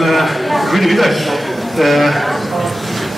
uh, goedemiddag. Uh,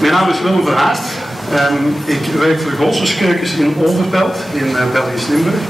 mijn naam is Willem Verhaast. Um, ik werk voor Golsenskeukens in Overpelt in uh, Belgisch Limburg.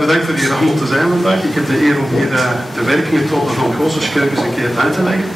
bedankt voor hier allemaal te zijn vandaag. Ik heb de eer om hier de werkmethode van Golsenskeukens een keer uit te leggen.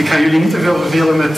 Ik ga jullie niet te veel vervelen met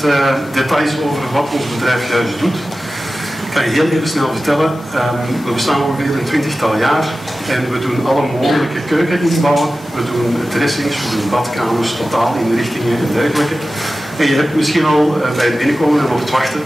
details over wat ons bedrijf juist doet. Ik ga je heel even snel vertellen. Um, we bestaan ongeveer een twintigtal jaar en we doen alle mogelijke keukeninbouwen. We doen dressings, we doen badkamers, totaalinrichtingen en dergelijke. En je hebt misschien al uh, bij het binnenkomen en op het wachten,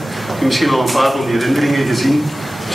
misschien al een paar van die renderingen gezien,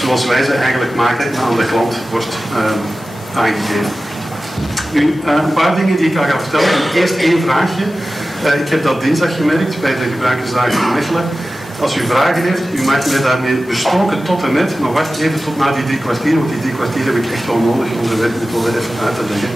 zoals wij ze eigenlijk maken en aan de klant wordt um, aangegeven. Nu, uh, een paar dingen die ik al ga vertellen. Eerst één vraagje. Uh, ik heb dat dinsdag gemerkt bij de gebruikersdagen in Mechelen. Als u vragen heeft, u mag mij daarmee bestoken tot en met, maar wacht even tot na die drie kwartier, want die drie kwartier heb ik echt wel nodig om de werkmethode even uit te leggen.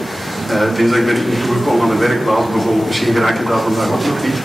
Uh, dinsdag ben ik niet toegekomen aan de werkplaats bijvoorbeeld, misschien raak je daar vandaag ook nog niet.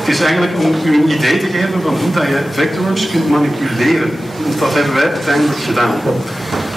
Het is eigenlijk om u een idee te geven van hoe dat je Vectorworks kunt manipuleren. Want dat hebben wij uiteindelijk gedaan.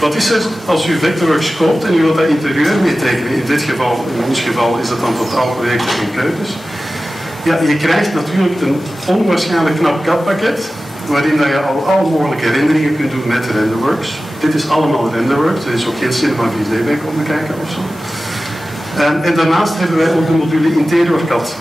Wat is er als u Vectorworks koopt en u wilt dat interieur meetekenen? In dit geval, in ons geval is dat dan totaalprojecten en keukens. Ja, je krijgt natuurlijk een onwaarschijnlijk knap katpakket, waarin je al alle mogelijke renderingen kunt doen met Renderworks. Dit is allemaal Renderworks, er is ook geen Cinema 4D bij komen kijken of zo. En, en, daarnaast hebben wij ook de module InteriorCAD,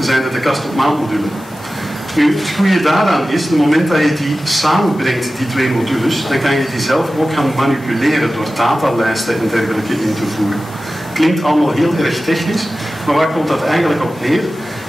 zijn de kast op maand module. Nu, het goede daaraan is, het moment dat je die samenbrengt, die twee modules, dan kan je die zelf ook gaan manipuleren door datalijsten en dergelijke in te voeren. Klinkt allemaal heel erg technisch, maar waar komt dat eigenlijk op neer?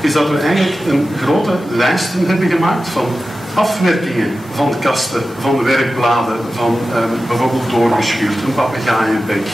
Is dat we eigenlijk een grote lijsten hebben gemaakt van afwerkingen van kasten, van werkbladen, van um, bijvoorbeeld doorgeschuurd, een papegaaienbek,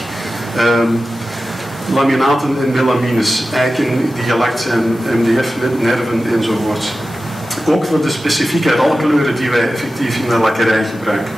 um, laminaten en melamines, eiken die gelakt zijn, MDF met nerven enzovoort. Ook voor de specifieke ralkleuren die wij effectief in de lakkerij gebruiken.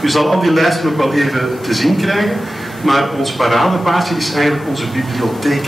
U zal al die lijsten ook wel even te zien krijgen, maar ons paradepaardje is eigenlijk onze bibliotheek.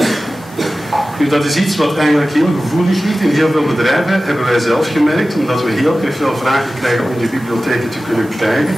Nu, dat is iets wat eigenlijk heel gevoelig ligt. In heel veel bedrijven hebben wij zelf gemerkt, omdat we heel erg veel vragen krijgen om die bibliotheken te kunnen krijgen.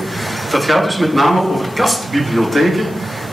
Dat gaat dus met name over kastbibliotheken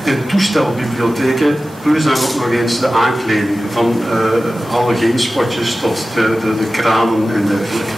en toestelbibliotheken, plus dan ook nog eens de aankledingen, van uh, alle spotjes tot de, de, de, kranen en dergelijke.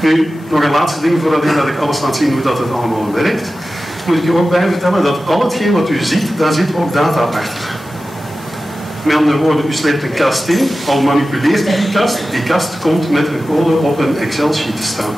Nu, nog een laatste ding voordat ik, dat ik alles laat zien hoe dat het allemaal werkt. Moet ik je ook bij vertellen dat al hetgeen wat u ziet, daar zit ook data achter. Met andere woorden, u sleept een kast in, al manipuleert u die kast, die kast komt met een code op een Excel-sheet te staan.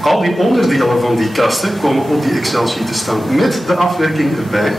Al die onderdelen van die kasten komen op die Excel-sheet te staan, met de afwerking erbij.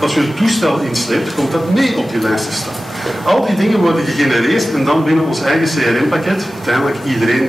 Als u het toestel insleept, komt dat mee op die lijst te staan. Al die dingen worden gegenereerd en dan binnen ons eigen CRM-pakket, uiteindelijk iedereen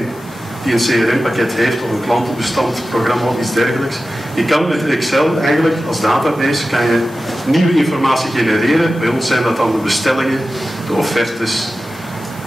die een CRM-pakket heeft of een klantenbestand, programma of iets dergelijks. Je kan met Excel eigenlijk als database kan je nieuwe informatie genereren. Bij ons zijn dat dan de bestellingen, de offertes,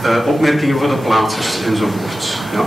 uh, opmerkingen voor de plaatsers enzovoort. Ja.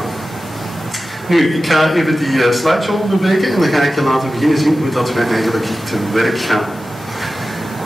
Nu, ik ga even die uh, slideshow onderbreken en dan ga ik je laten beginnen zien hoe dat wij eigenlijk te werk gaan.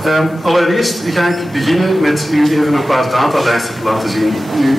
Um, allereerst ga ik beginnen met u even een paar datalijsten te laten zien. Nu,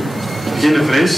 geen vrees,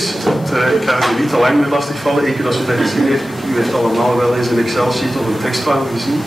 uh, ik ga u niet te lang meer lastigvallen. Eén keer als u dat gezien heeft, u heeft allemaal wel eens een Excel-sheet of een tekstfile gezien.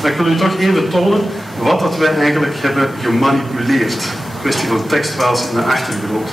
Maar ik wil u toch even tonen wat dat wij eigenlijk hebben gemanipuleerd. Kwestie van tekstfiles in de achtergrond.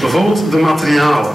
Bijvoorbeeld de materialen.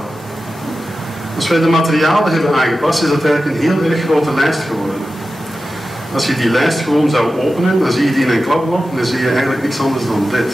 Als wij de materialen hebben aangepast, is dat eigenlijk een heel erg grote lijst geworden. Als je die lijst gewoon zou openen, dan zie je die in een klapblok en dan zie je eigenlijk niks anders dan dit.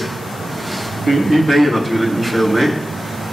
Nu, ben je natuurlijk niet veel mee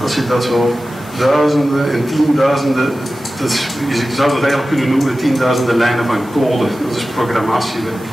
als je dat zo duizenden en tienduizenden, dat is, je zou dat eigenlijk kunnen noemen tienduizenden lijnen van code, dat is programmatiewerk.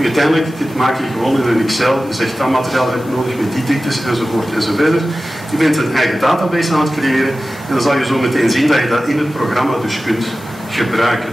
Uiteindelijk, dit maak je gewoon in een Excel, je zegt dat materiaal heb je nodig met die diktes enzovoort enzovoort. Je bent een eigen database aan het creëren en dan zal je zo meteen zien dat je dat in het programma dus kunt gebruiken.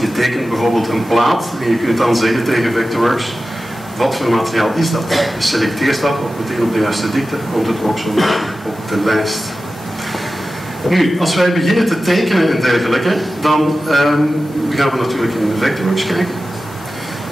Je tekent bijvoorbeeld een plaat en je kunt dan zeggen tegen Vectorworks, wat voor materiaal is dat? Je selecteert dat ook meteen op de juiste dikte, komt het ook zo op de lijst. Nu, als wij beginnen te tekenen en dergelijke, dan um, gaan we natuurlijk in de Vectorworks kijken.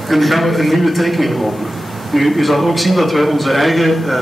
En dan gaan we een nieuwe tekening openen. Nu, u zal ook zien dat wij onze eigen uh,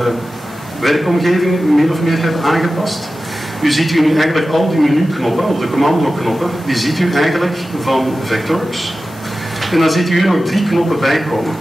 werkomgeving min of meer hebben aangepast. U ziet u nu eigenlijk al die menuknoppen, of de commando-knoppen, die ziet u eigenlijk van Vectorworks. En dan ziet u hier nog drie knoppen bij komen.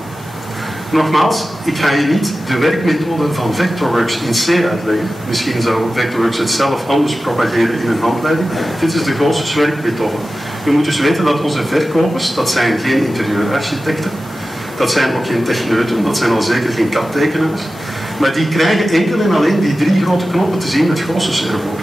Nogmaals, ik ga je niet de werkmethode van Vectorworks in C uitleggen. Misschien zou Vectorworks het zelf anders propageren in een handleiding. Dit is de Goossens werkmethode. Je moet dus weten dat onze verkopers, dat zijn geen interieurarchitecten, dat zijn ook geen techneuten, dat zijn al zeker geen kattekenaars. Maar die krijgen enkel en alleen die drie grote knoppen te zien met Goossens ervoor.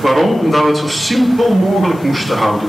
Waarom? Omdat we het zo simpel mogelijk moesten houden.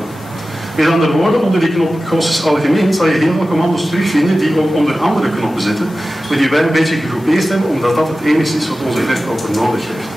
Met andere woorden, onder die knop Gosses algemeen zal je heel veel commando's terugvinden die ook onder andere knoppen zitten, maar die wij een beetje gegroepeerd hebben, omdat dat het enige is wat onze verkoper nodig heeft.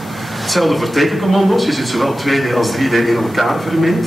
Hetzelfde voor tekencommando's, je ziet zowel 2D als 3D in elkaar vermengd,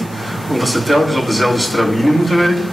omdat ze telkens op dezelfde stramine moeten werken.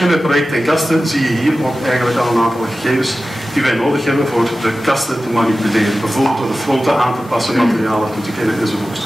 En bij project en kasten zie je hier ook eigenlijk al een aantal gegevens die wij nodig hebben voor de kasten te manipuleren. Bijvoorbeeld door de fronten aan te passen, materialen toe te kennen enzovoort.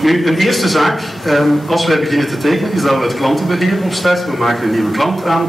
Nu, een eerste zaak, ehm, als wij beginnen te tekenen, is dat we het klantenbeheer opstarten. We maken een nieuwe klant aan.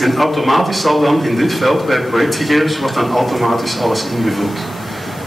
En automatisch zal dan in dit veld bij projectgegevens wordt dan automatisch alles ingevuld.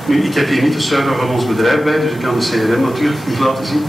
Nu, ik heb hier niet de server van ons bedrijf bij, dus ik kan de CRM natuurlijk niet laten zien.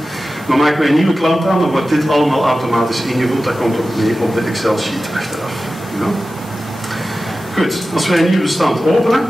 Maar maken wij een nieuwe klant aan, dan wordt dit allemaal automatisch ingevuld. Dat komt ook mee op de Excel-sheet achteraf. Ja? Goed, als wij een nieuwe bestand openen,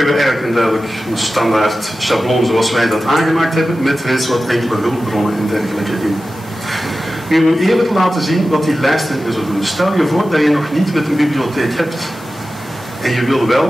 hebben we eigenlijk een duidelijk een standaard schabloon zoals wij dat aangemaakt hebben, met reeds wat enkele hulpbronnen en dergelijke in. Nu wil even laten zien wat die lijsten en zo doen. Stel je voor dat je nog niet met een bibliotheek hebt en je wil wel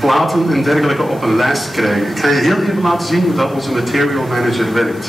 platen en dergelijke op een lijst krijgen. Ik ga je heel even laten zien hoe dat onze Material Manager werkt.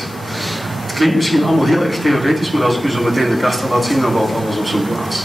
Het klinkt misschien allemaal heel erg theoretisch, maar als ik u zo meteen de kasten laat zien, dan valt alles op zijn plaats.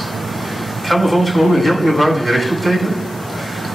Ik ga bijvoorbeeld gewoon een heel eenvoudige rechthoek tekenen.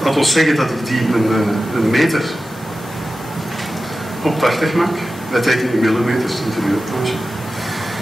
Dat wil zeggen dat ik die een, eh, een meter op 80 maak. Wij tekenen in millimeters in.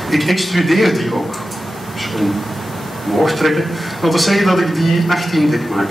Ik extrudeer die ook. Dus gewoon omhoog trekken. Dat wil zeggen dat ik die 18 dik maak.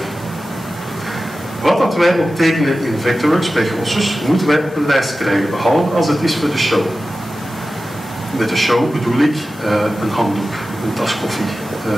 Wat dat wij ook tekenen in Vectorworks bij Grossus, moeten wij op een lijst krijgen, behalve als het is voor de show. Met de show bedoel ik uh, een handdoek, een tas koffie, uh,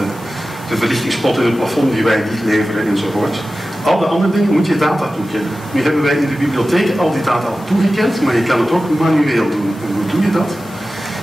de verlichtingspot in het plafond die wij niet leveren enzovoort. Alle andere dingen moet je data toekennen. Nu hebben wij in de bibliotheek al die data al toegekend, maar je kan het ook manueel doen. En hoe doe je dat?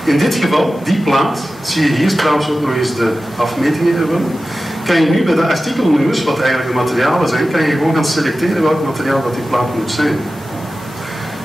In dit geval, die plaat, zie je hier trouwens ook nog eens de afmetingen ervan, kan je nu bij de artikelnummers, wat eigenlijk de materialen zijn, kan je gewoon gaan selecteren welk materiaal dat die plaat moet zijn.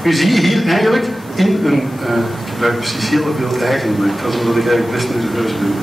Nu zie je hier eigenlijk in een, uh, ik gebruik precies heel veel eigenlijk, dat is omdat ik eigenlijk best nerveus ben.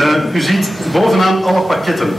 Uh, u ziet bovenaan alle pakketten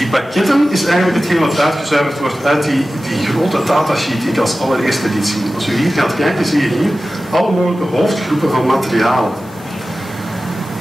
die pakketten is eigenlijk hetgeen wat uitgezuiverd wordt uit die, die grote datasheet die ik als allereerste liet zien. Als u hier gaat kijken, zie je hier alle mogelijke hoofdgroepen van materialen.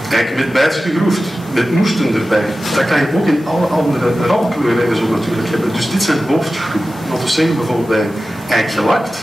Kijk, met bijts gegroefd, met moesten erbij. Dat kan je ook in alle andere randkleuren en zo natuurlijk hebben. Dus dit zijn hoofdgroepen. Wat we zeggen bijvoorbeeld bij eikgelakt,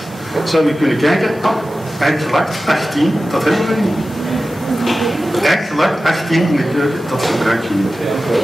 zou je kunnen kijken, ah, eikgelakt 18, dat hebben we niet. Eikgelak 18 in de keuken, dat gebruik je niet.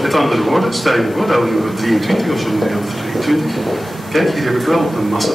Met andere woorden, stel je voor dat we nummer 23 of zo moeten gaan, 22. Kijk, hier heb ik wel een massa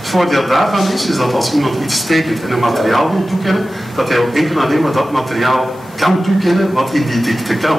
Het voordeel daarvan is, is dat als iemand iets tekent en een materiaal wil toekennen, dat hij ook enkel alleen maar dat materiaal kan toekennen wat in die dikte kan.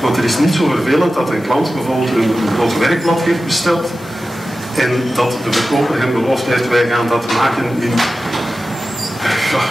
Want er is niet zo vervelend dat een klant bijvoorbeeld een, groot werkblad heeft besteld en dat de verkoper hem beloofd heeft, wij gaan dat maken in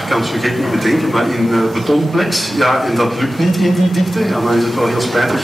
ik kan het zo gek niet bedenken, maar in uh, betonplex, ja, en dat lukt niet in die dikte, ja, dan is het wel heel spijtig.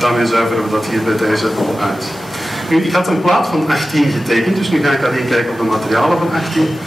Daarmee zuiveren we dat hier bij deze al uit. Nu, ik had een plaat van 18 getekend, dus nu ga ik alleen kijken op de materialen van 18.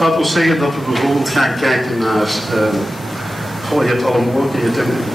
Laten we zeggen dat we bijvoorbeeld gaan kijken naar, uh, je hebt alle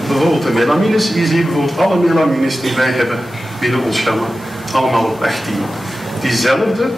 bijvoorbeeld de melamines. Je bijvoorbeeld alle melamines die wij hebben binnen ons gamma, allemaal op 18. Diezelfde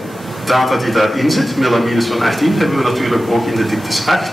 data die daarin zit, melamines van 18, hebben we natuurlijk ook in de diktes 8.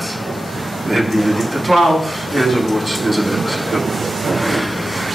We hebben die in de dikte 12, enzovoort, enzovoort.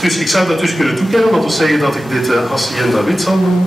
Dus ik zou dat dus kunnen toekennen, want we zeggen dat ik dit uh, hacienda wit zal noemen.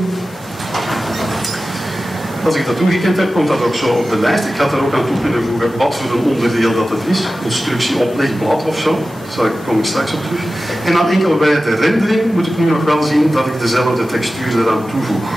Als ik dat toegekend heb, komt dat ook zo op de lijst. Ik ga er ook aan toe kunnen voegen wat voor een onderdeel dat het is. Constructie, oplegblad of zo. Daar kom ik straks op terug. En dan enkel bij de rendering moet ik nu nog wel zien dat ik dezelfde textuur eraan toevoeg.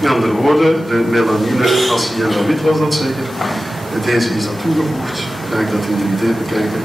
Met andere woorden, de melanine en wit was dat zeker. Deze is dat toegevoegd. Ga ik dat in 3D bekijken,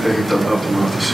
krijg ik dat automatisch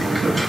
in kleur.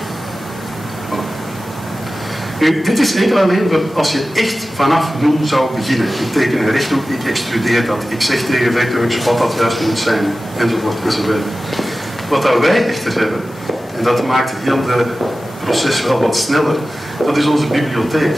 Nu, dit is enkel alleen voor als je echt vanaf nul zou beginnen. Ik teken een rechthoek, ik extrudeer dat, ik zeg tegen Vectorworks wat dat juist moet zijn, enzovoort enzovoort. Wat dat wij echter hebben, en dat maakt heel het proces wel wat sneller, dat is onze bibliotheek.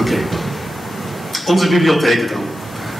Oké. Onze bibliotheken dan.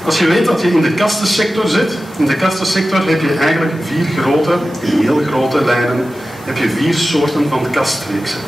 Als je weet dat je in de kastensector zit, in de kastensector heb je eigenlijk vier grote, heel grote lijnen, heb je vier soorten van kastreeksen.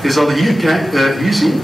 Je zal hier, uh, hier zien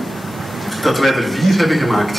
dat wij er vier hebben gemaakt.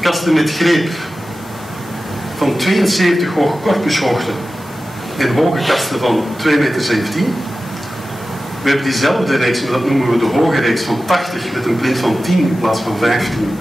Kasten met greep van 72 hoog korpushoogte en hoge kasten van 2,17 meter. We hebben diezelfde reeks, maar dat noemen we de hoge reeks van 80 met een plint van 10 in plaats van 15.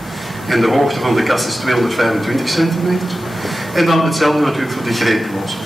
En de hoogte van de kast is 225 centimeter. En dan hetzelfde natuurlijk voor de greeploze.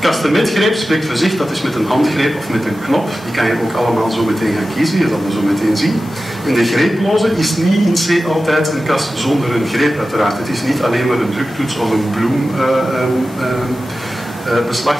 Kasten met greep spreekt voor zich, dat is met een handgreep of met een knop. Die kan je ook allemaal zo meteen gaan kiezen, je zal dat zo meteen zien. En de greeploze is niet in C altijd een kast zonder een greep uiteraard. Het is niet alleen maar een druktoets of een bloembeslag uh, uh,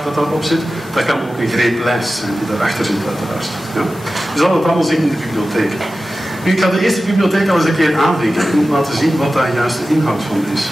dat daarop zit. Dat kan ook een greeplijst zijn die daarachter zit uiteraard. Ja. Je zal het allemaal zien in de bibliotheek. Nu, ik ga de eerste bibliotheek al eens een keer aanvinken om laten zien wat daar juist de inhoud van is.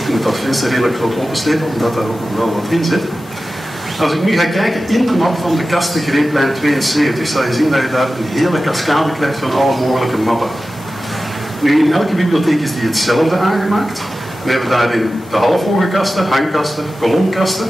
Ik moet dat venster redelijk groot openslepen, omdat daar ook nog wel wat in zit. Als ik nu ga kijken in de map van de kastengreeplijn 72, zal je zien dat je daar een hele cascade krijgt van alle mogelijke mappen. Nu, in elke bibliotheek is die hetzelfde aangemaakt. We hebben daarin de halfhoge kasten, hangkasten, kolomkasten,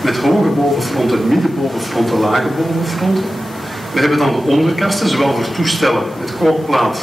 met hoge bovenfronten, middenbovenfronten, lage bovenfronten. We hebben dan de onderkasten, zowel voor toestellen met kookplaat,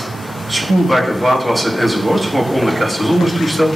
spoelbakken, vaatwasser enzovoort, ook onderkasten zonder toestel.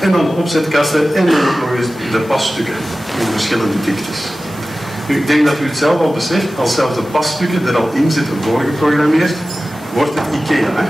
En dan de opzetkasten en nog eens de passtukken in verschillende diktes. Ik denk dat u het zelf al beseft, als zelfs de passtukken er al in zitten voorgeprogrammeerd, wordt het IKEA. Hè?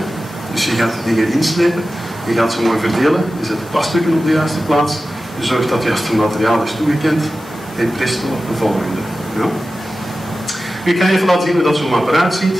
Dus je gaat dingen inslepen, je gaat ze mooi verdelen, je zet de passtukken op de juiste plaats, je zorgt dat het juiste materiaal is toegekend en presto de volgende. Ja? Ik ga even laten zien hoe dat zo'n apparaat ziet.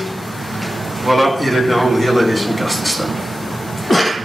Voilà, hier heb je al een hele race van kasten staan.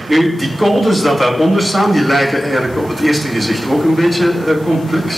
Nu, die codes dat daaronder staan, die lijken eigenlijk op het eerste gezicht ook een beetje uh, complex.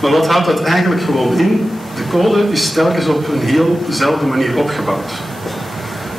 Maar wat houdt dat eigenlijk gewoon in? De code is telkens op een heel dezelfde manier opgebouwd.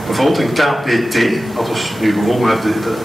Bijvoorbeeld een KPT, dat was nu gewoon maar de,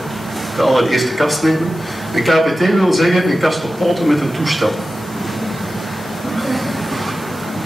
de allereerste kast nemen. Een KPT wil zeggen een kast op poten met een toestel.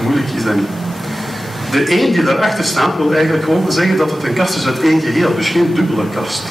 Moeilijk is dat niet. De 1 die daarachter staat wil eigenlijk gewoon zeggen dat het een kast is uit één geheel, dus geen dubbele kast.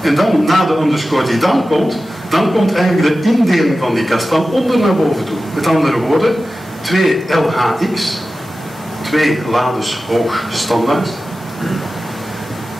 En dan, na de underscore die dan komt, dan komt eigenlijk de indeling van die kast van onder naar boven toe. Met andere woorden, 2 LHX, twee lades hoog standaard,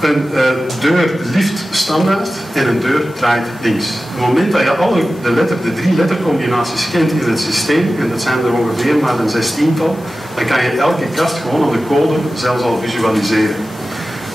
een uh, deur lift standaard en een deur draait links. Op het moment dat je alle de, letter, de drie lettercombinaties kent in het systeem, en dat zijn er ongeveer maar een zestiental, dan kan je elke kast gewoon aan de code zelfs al visualiseren.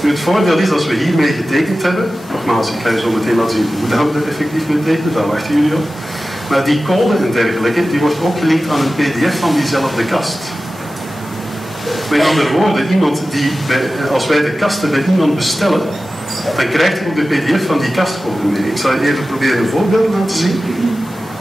Nu, het voordeel is, als we hiermee getekend hebben, nogmaals, ik ga je zo meteen laten zien hoe dat we er effectief mee tekenen, daar wachten jullie op. Maar die code en dergelijke, die wordt ook gelinkt aan een pdf van diezelfde kast. Met andere woorden, iemand die bij, als wij de kasten bij iemand bestellen, dan krijgt hij ook de pdf van die kastcode mee. Ik zal je even proberen een voorbeeld laten zien.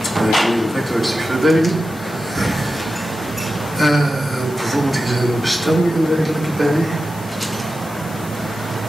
Ik ga even vector bijvoorbeeld hier zijn bestellingen en dergelijke bij.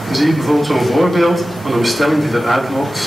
Dan zie je bijvoorbeeld zo'n voorbeeld van een bestelling die eruit loopt.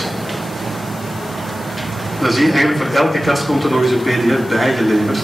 Dan zie je eigenlijk voor elke kast komt er nog eens een pdf bijgeleverd.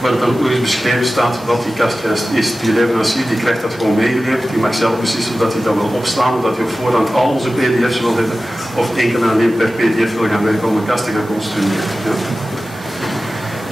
Waar dan ook eens beschreven staat wat die kast juist is. Die leverancier die krijgt dat gewoon meegeleverd. Die mag zelf beslissen of dat hij dat wil opslaan, of dat hij op voorhand al onze pdf's wil hebben, of enkel en alleen per pdf wil gaan werken om een kast te gaan construeren.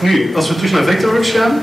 Nu, als we terug naar Vectorworks gaan,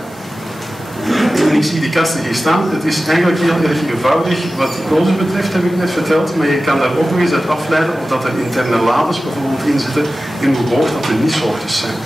en ik zie die kasten hier staan. Het is eigenlijk heel erg eenvoudig wat die kozen betreft, heb ik net verteld. Maar je kan daar ook nog eens uit afleiden of dat er interne lades bijvoorbeeld in zitten en hoe hoog dat de nishoogtes zijn.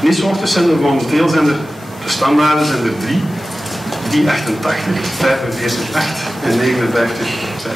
Nishoogtes zijn er momenteel zijn er, de standaarden zijn er drie. 388, 45, 8 en 59, 5.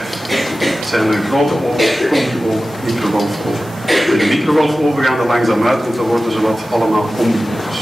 Het zijn een grote oven, combi-oven, microgolfoven. Met de microgolfoven gaan er langzaam uit, want dan worden ze wat allemaal combi-ovens.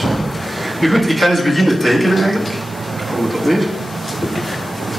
Nu goed, ik ga eens beginnen tekenen eigenlijk. Daar komen we tot neer.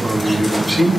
Dat we nu zien.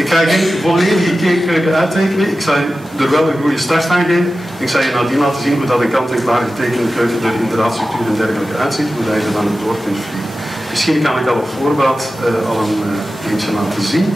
Ik ga geen volledige keekkeuken uittekenen. Ik zal er wel een goede start aan geven. Ik zal je nadien laten zien hoe dat een kant-en-klaar getekende keuken er in de raadstructuur en dergelijke uitziet. Hoe je er dan door kunt vliegen. Misschien kan ik al op voorbaat uh, al een uh, eentje laten zien.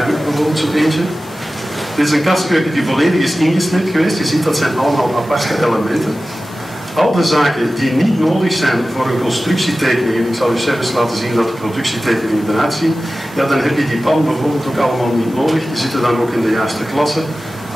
Heb ik bijvoorbeeld zo'n eentje. Dit is een kastkeuken die volledig is ingesnipt geweest. Je ziet dat zijn allemaal aparte elementen. Al de zaken die niet nodig zijn voor een constructietekening, en ik zal u zelfs laten zien dat de productietekening eruit ziet, ja, dan heb je die pan bijvoorbeeld ook allemaal niet nodig. Die zitten dan ook in de juiste klasse.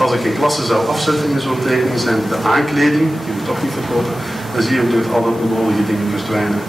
Als ik een klasse zou afzetten in zo'n tekening, zijn de aankleding, die we toch niet verkopen, dan zie je dat alle onnodige dingen verdwijnen.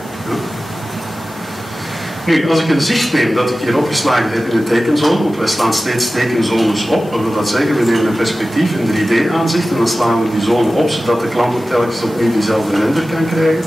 Nu, als ik een zicht neem dat ik hier opgeslagen heb in een tekenzone, want wij slaan steeds tekenzones op, wat wil dat zeggen? We nemen een perspectief, een 3D-aanzicht, en dan slaan we die zone op, zodat de klant ook telkens opnieuw diezelfde render kan krijgen.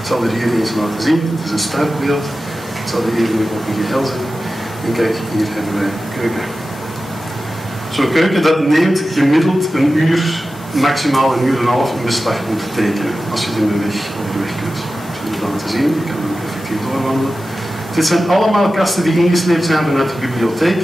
Ik zal er hier eens laten zien, het is een startbeeld. Ik zal er even op een GL zetten. En kijk, hier hebben wij keuken. Zo'n keuken dat neemt gemiddeld een uur, maximaal een uur en een half in beslag om te tekenen, als je er weg overweg kunt. Ik zal het laten zien, ik kan ook effectief doorwandelen. Dit zijn allemaal kasten die ingesleept zijn vanuit de bibliotheek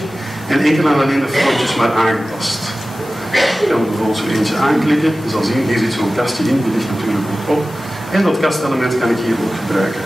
en enkel en alleen de foto's maar aangepast. Ik kan bijvoorbeeld zo eentje aanklikken. Je zal zien, hier zit zo'n kastje in, die ligt natuurlijk ook op. En dat kastelement kan ik hier ook gebruiken.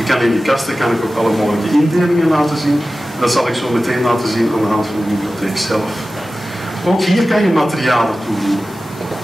Ik kan in die kasten kan ik ook alle mogelijke indelingen laten zien. Dat zal ik zo meteen laten zien aan de hand van de bibliotheek zelf. Ook hier kan je materialen toevoegen.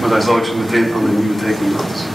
Maar daar zal ik zo meteen aan de nieuwe tekening laten zien.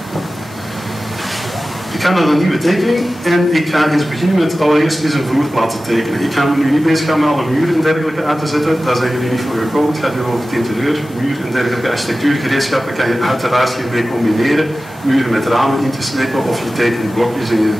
Ik ga naar een nieuwe tekening en ik ga eens beginnen met allereerst eens een vloerplaat te tekenen. Ik ga me nu niet bezig gaan met alle muren en dergelijke uit te zetten. Daar zijn jullie niet voor gekomen. Het gaat nu over het interieur. Muur en dergelijke architectuurgereedschappen kan je uiteraard hiermee combineren. Muren met ramen in te slepen of je tekent blokjes en je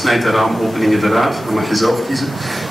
snijdt de raamopeningen eruit. Dan mag je zelf kiezen.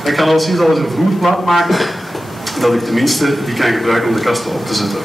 Ik ga al sinds al eens een vloerplaat maken dat ik tenminste die kan gebruiken om de kasten op te zetten.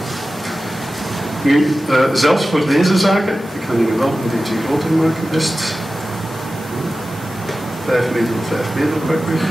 Nu, uh, zelfs voor deze zaken, ik ga nu wel een beetje groter maken, best. 5 meter of 5 meter pakweg.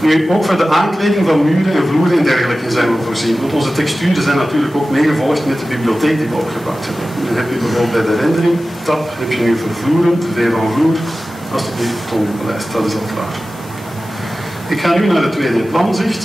Nu, ook voor de aankleding van muren en vloeren en dergelijke zijn we voorzien. Want onze texturen zijn natuurlijk ook meegevolgd met de bibliotheek die we opgebouwd hebben. Dan heb je bijvoorbeeld bij de rendering, tab, heb je nu voor vloeren, de V van vloer. Alsjeblieft, toon op dat is al klaar. Ik ga nu naar het tweede planzicht.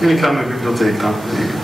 En ik ga mijn bibliotheek aanleggen.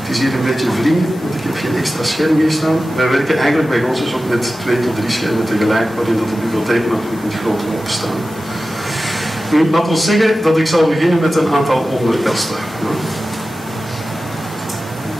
Het is hier een beetje wringen, want ik heb geen extra scherm hier staan. Wij werken eigenlijk bij ons dus ook met twee tot drie schermen tegelijk, waarin dat de bibliotheek natuurlijk niet groter opstaan. Nu, laat ons zeggen dat ik zal beginnen met een aantal onderkasten.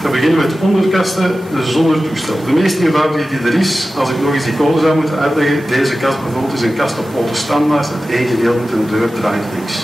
Ga beginnen met onderkasten zonder toestel. De meest eenvoudige die er is, als ik nog eens die code zou moeten uitleggen, deze kast bijvoorbeeld is een kast op poten standaard, het één gedeelte met een deur draait links.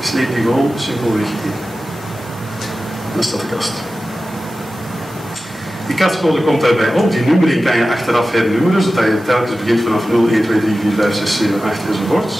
Ik sleep die gewoon simpelweg in. Dat is dat kast. Die kastcode komt daarbij op. Die nummering kan je achteraf hernummeren, zodat je telkens begint vanaf 0, 1, 2, 3, 4, 5, 6, 7, 8 enzovoorts.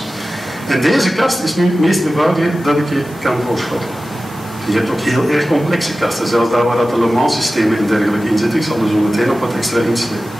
En deze kast is nu het meest eenvoudige dat ik je kan voorschotten. Je hebt ook heel erg complexe kasten, zelfs daar waar dat de Le Mans systemen en dergelijke in zitten. Ik zal er zo meteen nog wat extra inslepen.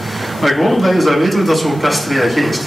Maar gewoon omdat je zou weten dat zo'n kast reageert.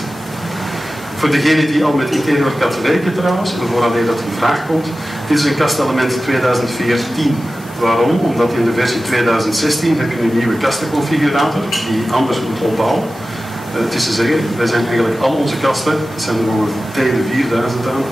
Voor degenen die al met interiorkat werken trouwens, en vooraleer dat een vraag komt, dit is een kastelement 2014. Waarom? Omdat in de versie 2016 heb je een nieuwe kastenconfigurator die anders moet opbouwen. Uh, het is te zeggen, wij zijn eigenlijk al onze kasten, dat zijn er ongeveer tegen de 4000 aan,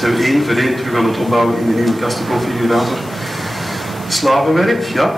zijn we één voor één terug aan het opbouwen in de nieuwe kastenconfigurator. Slavenwerk, ja.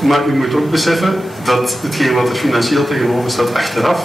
Maar u moet ook beseffen dat hetgeen wat er financieel tegenover staat achteraf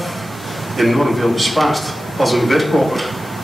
enorm veel bespaart. Als een verkoper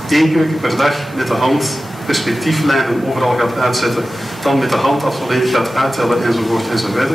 één keuken per dag met de hand perspectieflijnen overal gaat uitzetten, dan met de hand dat volledig gaat uittellen enzovoort enzovoort.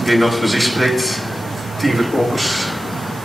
Ik denk dat voor zich spreekt, tien verkopers,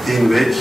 één week,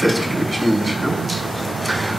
30 keukens minder.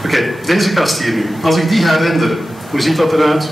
Oké, deze kast hier nu. Als ik die ga renderen, hoe ziet dat eruit?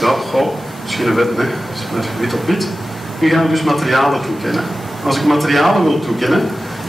Ja, goh, misschien een wet, hè. Wit op wit. Nu gaan we dus materialen toekennen. Als ik materialen wil toekennen,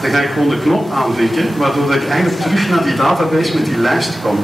dan ga ik gewoon de knop aanvinken, waardoor ik eigenlijk terug naar die database met die lijst kom.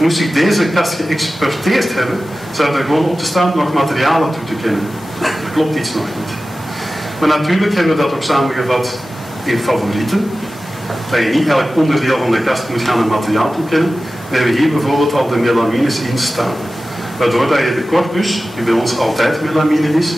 Moest ik deze kast geëxporteerd hebben, zou er gewoon op te staan nog materialen toe te kennen. Er klopt iets nog niet. Maar natuurlijk hebben we dat ook samengevat in favorieten. Dat je niet elk onderdeel van de kast moet gaan een materiaal toekennen. We hebben hier bijvoorbeeld al de melamines in staan. Waardoor dat je de corpus, die bij ons altijd melamine is,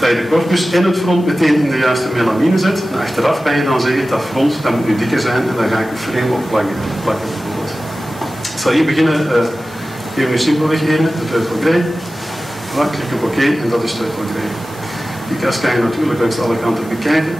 dat je de corpus en het front meteen in de juiste melamine zet. Achteraf kan je dan zeggen dat front dat moet nu dikker zijn en dan ga ik een frame op plakken, bijvoorbeeld. Ik zal hier beginnen, uh, geef nu simpelweg het uitvoergrij. Voilà, klik op oké en dat is het uitvoergrij. Die kast kan je natuurlijk langs alle kanten bekijken.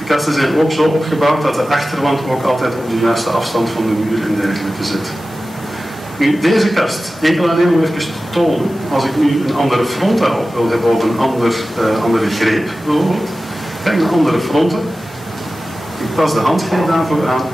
De kasten zijn ook zo opgebouwd dat de achterwand ook altijd op de juiste afstand van de muur en dergelijke zit. Nu, deze kast, enkel alleen om even tonen, als ik nu een andere front wil hebben of een ander, uh, andere greep bijvoorbeeld, kijk naar andere fronten, ik pas de handgreep daarvoor aan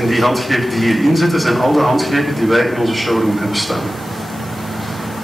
en die handgrepen die hierin zitten zijn al de handgrepen die wij in onze showroom hebben staan.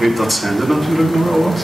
Nu, dat zijn er natuurlijk nogal wat.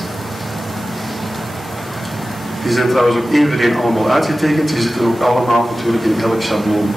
Die zijn trouwens ook één voor één allemaal uitgetekend. Die zitten ook allemaal natuurlijk in elk schabloon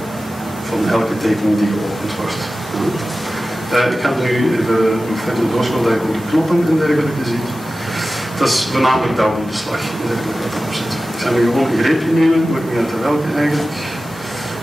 van elke tekening die geopend wordt. Ik ga nu even nog verder doorscrollen dat je ook de knoppen en dergelijke ziet. Dat is voornamelijk duwbeslag en dergelijke wat erop zit. Ik ga nu gewoon een greepje nemen, maakt niet uit welke eigenlijk.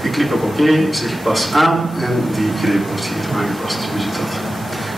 Ik klik op oké, ik zeg pas aan en die greep wordt hier aangepast. U ziet dat.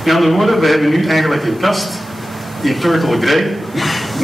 Met andere woorden, wij hebben nu eigenlijk een kast in turtle grey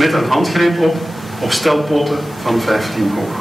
met een handgreep op op stelpoten van 15 hoog.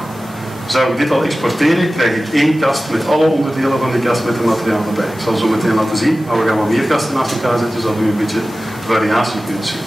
Zou ik dit al exporteren, krijg ik één kast met alle onderdelen van die kast met het materiaal erbij. Ik zal zo meteen laten zien, maar we gaan wat meer kasten naast elkaar zetten, zodat u een beetje variatie kunt zien.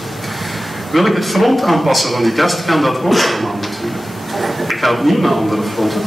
Wil ik het front aanpassen van die kast, kan dat ook allemaal natuurlijk. Ik ga opnieuw naar andere fronten.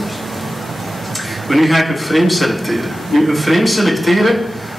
Nu ga ik een frame selecteren. Nu, een frame selecteren,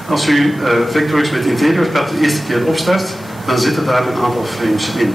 als u uh, Vectorworks met Interior de eerste keer opstart, dan zitten daar een aantal frames in.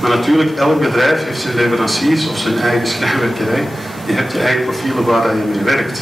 Maar natuurlijk, elk bedrijf heeft zijn leveranciers of zijn eigen schrijnwerkerij. Je hebt je eigen profielen waar je mee werkt.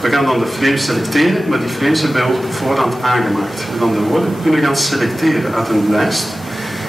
We gaan dan de frames selecteren, maar die frames zijn bij ons op voorhand aangemaakt. Met andere woorden, we kunnen gaan selecteren uit een lijst.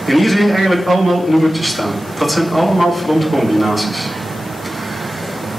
En hier zie je eigenlijk allemaal nummertjes staan. Dat zijn allemaal frontcombinaties.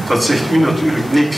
Dat zegt u natuurlijk niks.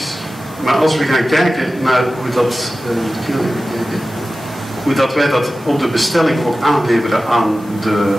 Maar als we gaan kijken naar hoe dat, uh, hoe dat wij dat op de bestelling ook aanleveren aan de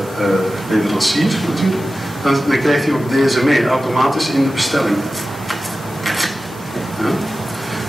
leverancier natuurlijk, dan, krijgt hij ook deze mee, automatisch in de bestelling. Ja?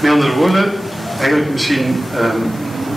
Met andere woorden, eigenlijk misschien um,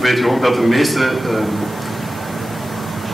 weet u ook dat de meeste um,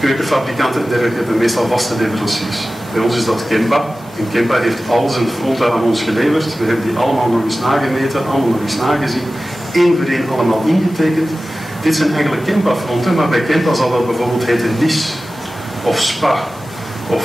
keukenfabrikanten en dergelijke hebben meestal vaste leveranciers. Bij ons is dat Kempa. En Kempa heeft al zijn fronten aan ons geleverd. We hebben die allemaal nog eens nagemeten, allemaal nog eens nagezien. Eén voor één allemaal ingetekend. Dit zijn eigenlijk Kempa-fronten, maar bij Kempa zal dat bijvoorbeeld heten NIS of SPA of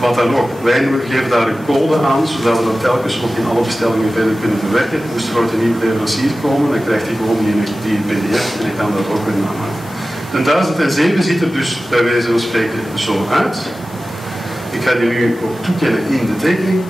wat dan ook. Wij geven daar een code aan, zodat we dat telkens ook in alle bestellingen verder kunnen verwerken. Moest er ooit een nieuwe leverancier komen, dan krijgt hij gewoon die, die pdf en ik kan dat ook weer namaken. De 1007 ziet er dus bij wijze van spreken zo uit. Ik ga die nu ook toekennen in de tekening.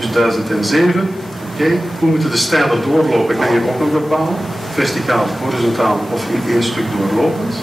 Dus 1007. Oké, hoe moeten de stijlen doorlopen, kan je ook nog bepalen verticaal, horizontaal of in één stuk doorlopend.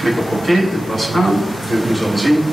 Klik op oké, dit was aan en u zal zien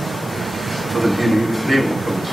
dat er hier nu een frame op komt.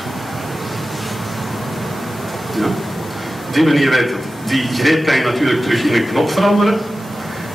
Ja. Op die manier weet het. Die greep kan je natuurlijk terug in een knop veranderen.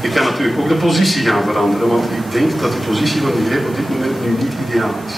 Je kan natuurlijk ook de positie gaan veranderen, want ik denk dat de positie van die greep op dit moment nu niet ideaal is.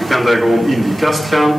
Je kan daar gewoon in die kast gaan.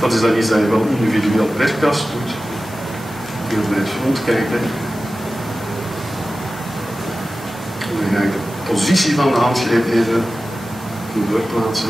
Dat is dan iets dat je wel individueel per kast doet bij het front kijken. dan ga ik de positie van de handgreep even doorplaatsen.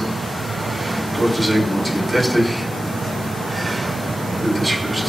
Door te zeggen, wat je 30. En het is gerust.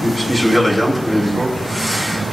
Het is niet zo elegant, weet ik ook.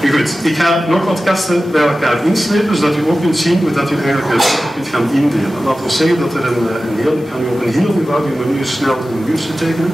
Nu goed, ik ga nog wat kasten bij elkaar inslepen, zodat u ook kunt zien hoe dat u eigenlijk kunt gaan indelen. Laten we zeggen dat er een, een heel, ik ga nu op een heel eenvoudige manier snel een muur tekenen.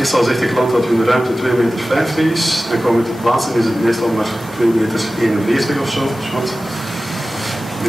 Meestal zegt de klant dat hun ruimte 2,50 meter is. Dan komen we te plaatsen, is het meestal maar 2,41 meter of zo. Dus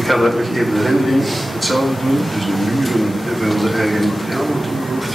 Ik ga daar nog even de rendering hetzelfde doen. Dus de muren hebben we onze eigen materiaal toegevoegd.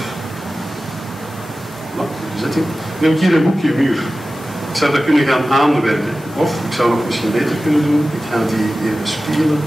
Nou, bezetting. Nu heb ik hier een boekje muur. Ik zou dat kunnen gaan aanwerken. Of ik zou nog misschien beter kunnen doen. Ik ga die even spelen,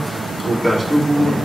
elkaar toevoegen.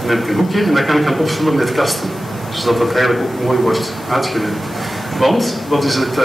Dan heb ik een hoekje en dat kan ik gaan opvullen met kasten. Zodat dat eigenlijk ook mooi wordt uitgewerkt. Want, wat is het... Uh,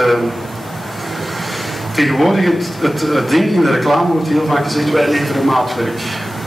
tegenwoordig, het, het, ding in de reclame wordt heel vaak gezegd, wij leveren maatwerk.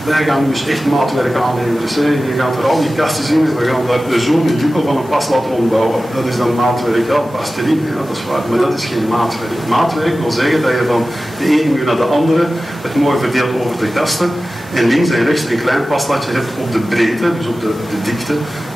wij gaan eens echt maatwerk aanleveren. Je gaat er al die kasten zien en we gaan daar zo'n jukkel van een pas laten rondbouwen. Dat is dan maatwerk, ja, past erin, dat is waar. Maar dat is geen maatwerk. Maatwerk wil zeggen dat je van de ene muur naar de andere het mooi verdeelt over de kasten en links en rechts een klein paslatje hebt op de breedte, dus op de, de dikte.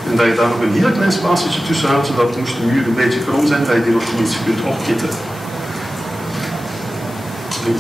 En dat je daar nog een heel klein spatietje tussen houdt, zodat moest de muur een beetje krom zijn, dat je die nog iets kunt opkitten.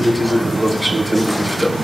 Dat is wat ik zo meteen moet vertellen.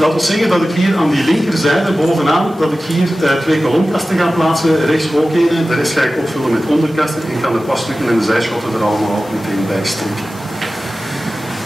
Laten we zeggen dat ik hier aan die linkerzijde bovenaan, dat ik hier eh, twee kolomkasten ga plaatsen, rechts ook een, de rest ga ik opvullen met onderkasten en kan de passtukken en de zijschotten er allemaal meteen bij steken.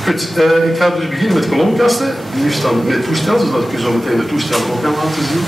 Goed, uh, ik ga dus beginnen met kolomkasten, liefst dan met toestel, zodat ik u zo meteen de toestel ook kan laten zien.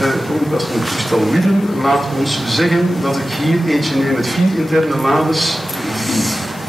Uh, kolomkast met toestel midden, laat ons zeggen dat ik hier eentje neem met vier interne lades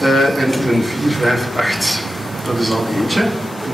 uh, en een 4, 5, 8. Dat is al eentje.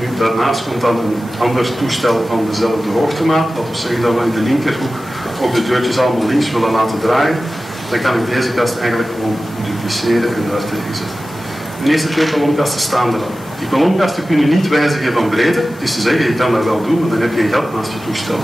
Nu, daarnaast komt dan een ander toestel van dezelfde hoogtemaat. Laten we zeggen dat we in de linkerhoek ook de deurtjes allemaal links willen laten draaien. Dan kan ik deze kast eigenlijk gewoon dupliceren en daar tegen zetten. De eerste twee kolomkasten staan er al. Die kolomkasten kunnen niet wijzigen van breedte. Het is te zeggen, je kan dat wel doen, maar dan heb je een gat naast je toestel.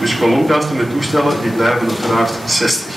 Dus kolomkasten met toestellen, die blijven uiteraard 60.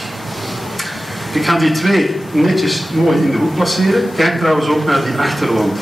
Ik ga die twee netjes mooi in de hoek placeren. Kijk trouwens ook naar die achterwand.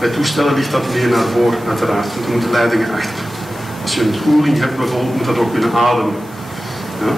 Bij toestellen ligt dat meer naar voren, uiteraard, want er moeten leidingen achter. Als je een koeling hebt bijvoorbeeld, moet dat ook kunnen ademen. Ja.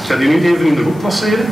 Ik ga die nu even in de hoek placeren.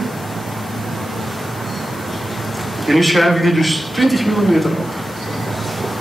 En nu schuif ik die dus 20 mm op.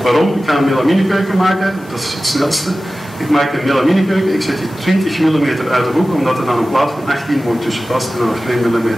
Waarom? Ik ga een melaminekeuken maken, dat is het snelste. Ik maak een melaminekeuken, ik zet die 20 mm uit de hoek, omdat er dan een plaat van 18 mooi tussen past en dan nog 2 mm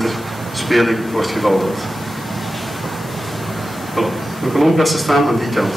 speling dat. Voilà. Een kolomkasten staan aan die kant.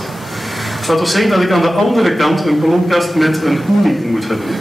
Dat wil zeggen dat ik aan de andere kant een kolomkast met een koeling in moet hebben.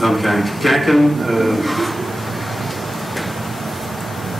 Dan ga ik kijken. Uh,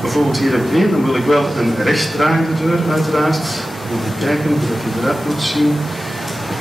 bijvoorbeeld hier heb één, dan wil ik wel een rechtsdraaiende deur uiteraard. Even kijken hoe je eruit moet zien.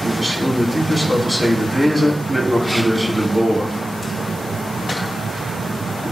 In verschillende types, laten we zeggen deze, met nog een deurtje erboven.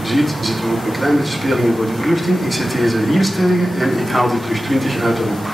Je ziet, er zit ook een klein beetje spelingen voor de verluchting. Ik zet deze hier tegen en ik haal die terug 20 uit de hoek.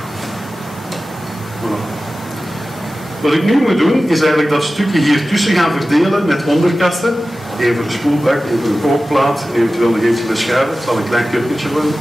Wat ik nu moet doen, is eigenlijk dat stukje hier tussen gaan verdelen met onderkasten. Voor de spoelbak, voor de kookplaat, eventueel nog eentje met. Het zal een klein keukentje worden.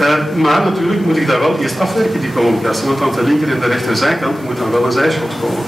Uh, maar natuurlijk moet ik daar wel eerst afwerken, die kolomkasten, want aan de linker en de rechterzijkant moet dan wel een zijschot komen.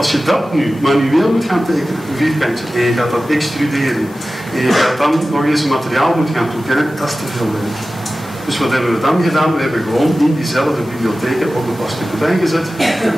Als je dat nu manueel moet gaan tekenen, een vierkantje, en je gaat dat extruderen, en je gaat dan nog eens een materiaal moeten gaan toekennen, dat is te veel werk. Dus wat hebben we dan gedaan? We hebben gewoon in diezelfde bibliotheken ook de passtukken bijgezet.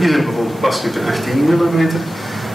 Hier zijn bijvoorbeeld passtukken 18 mm.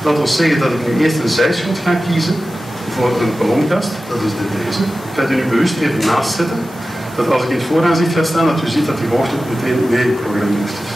Laat ons zeggen dat ik nu eerst een zijschot ga kiezen voor een kolomkast. Dat is de deze. Ik ga die nu bewust even naast zetten. Dat als ik in het vooraanzicht ga staan, dat u ziet dat die hoogte meteen meegeprogrammeerd is.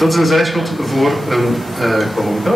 Dat is een zijschot voor een uh.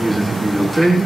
Hier zet ik nu dan tegen.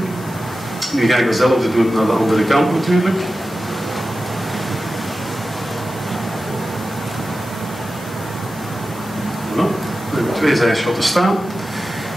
Nu ga ik hetzelfde doen naar de andere kant natuurlijk. twee zijschotten staan.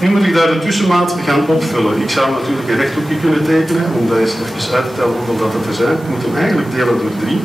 Nu moet ik daar de tussenmaat gaan opvullen. Ik zou natuurlijk een rechthoekje kunnen tekenen, om dat eens even uit te tellen hoeveel dat er zijn. Ik moet hem eigenlijk delen door 3.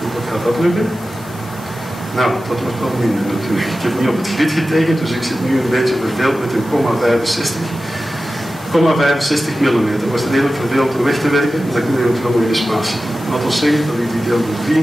Hoeveel gaat dat lukken? Nou, dat wordt wel minder natuurlijk. Ik heb niet op het grid getekend, dus ik zit nu een beetje verdeeld met een 0,65. 0,65 mm. Was het redelijk verdeeld om weg te werken, dan kun je eventueel nog een spatie. Laten we zeggen dat ik die deel door 3,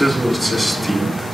616.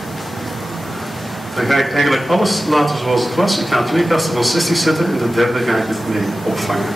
Dan ga ik eigenlijk alles laten zoals het was. Ik ga twee kasten van 60 zetten en de derde ga ik het mee opvangen.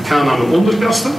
Ik ga naar mijn onderkasten.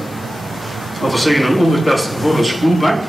Laten we zeggen een onderkast voor een spoelbank.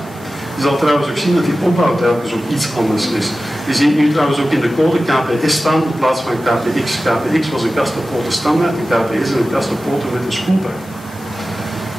Je zal trouwens ook zien dat die opbouw telkens ook iets anders is. Je ziet nu trouwens ook in de code KPS staan in plaats van KPX. KPX was een kastenpoten standaard en KPS is een kastenpoten met een spoelbank.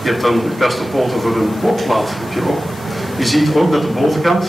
Je hebt dan een kastenpoten voor een kookplaat. Je, ook. je ziet ook dat de bovenkant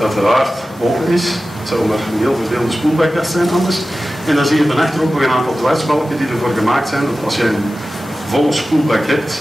uiteraard open is het zou maar een heel vervelende spoelbakkast zijn anders. En dan zie je van ook nog een aantal dwarsbalken die ervoor gemaakt zijn dat als je een volle spoelbak hebt,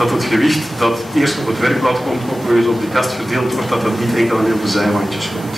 dat het gewicht dat eerst op het werkblad komt, ook nog eens op de kast verdeeld wordt, dat dat niet enkel aan op de zijwandjes komt.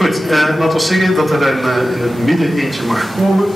Goed, eh, laten we zeggen dat er een, uh, in het midden eentje mag komen.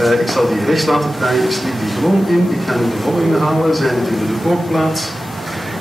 Uh, ik zal die rechts laten draaien, ik slik die gewoon in. Ik ga nu de volgende halen, zijn het in de kookplaat.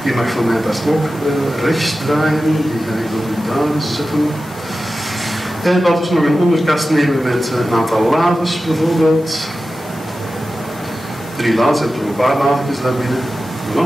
Die mag van mij best ook uh, rechts draaien. Die ga ik dan daar zetten. En laten we nog een onderkast nemen met een aantal lades bijvoorbeeld. Drie lades, je hebt nog een paar laadjes daar binnen. Voilà.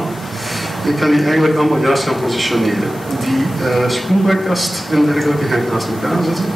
Ik kan die eigenlijk allemaal juist gaan positioneren. Die uh, spoelbakkast en dergelijke ga ik naast elkaar zetten.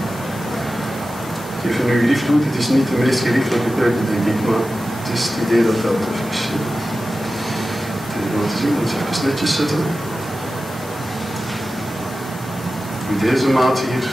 Even nu gerief doet, het is niet de meest geriefelijke keuken denk ik, maar het is het idee dat dat is. Laten zien, dat even netjes zetten. Deze maat hier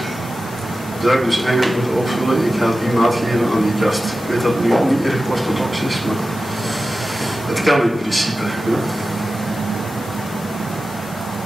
zou ik dus eigenlijk moeten opvullen. Ik ga die maat geven aan die kast. Ik weet dat het nu niet erg orthodox is, maar het kan in principe. Ja.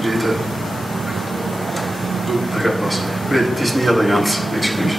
Breedte. Doe, dat gaat passen. Weet, het is niet elegant, excuus.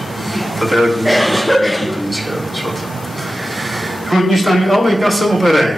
Dat eigenlijk niet moeten inschuiven, is wat. Goed, nu staan nu al mijn kasten op een rij.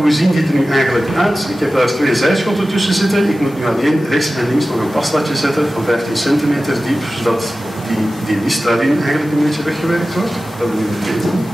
Hoe, zien die er nu eigenlijk uit? Ik heb daar twee zijschotten tussen zitten. Ik moet nu alleen rechts en links nog een paslatje zetten van 15 centimeter diep, zodat die, die mist daarin eigenlijk een beetje weggewerkt wordt. Dat we nu meteen.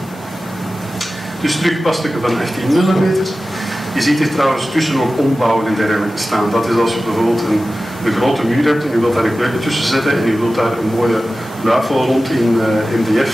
Dus terug passtukken van 18 mm. Je ziet hier trouwens tussen ook ombouwen en dergelijke staan. Dat is als je bijvoorbeeld een, een grote muur hebt en je wilt daar een keuken tussen zetten en je wilt daar een mooie luifel rond in uh, MDF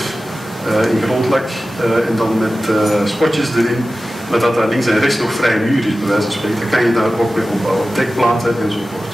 in grondlak uh, en dan met uh, spotjes erin, maar dat daar links en rechts nog vrij muur is, bij wijze van spreken. Dan kan je daar ook mee opbouwen, dekplaten enzovoort.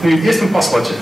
Nu, eerst een paslatje.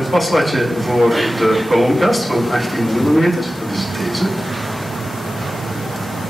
een paslatje voor de kolomkast van 18 mm, dat is deze.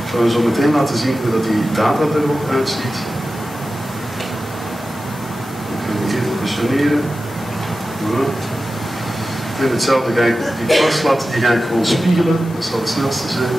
Ik zal je zo meteen laten zien hoe dat die data er uitziet. Ik ga die even positioneren. En hetzelfde ga ik, die paslat, die ga ik gewoon spiegelen. Dat zal het snelste zijn.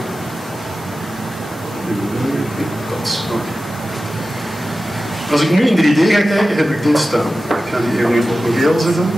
Als ik nu in 3D ga kijken, heb ik dit staan. Ik ga die even op mijn geel zetten.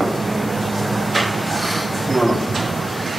Voilà.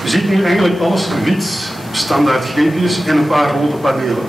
Je ziet nu eigenlijk alles wit, standaard greepjes en een paar rode panelen.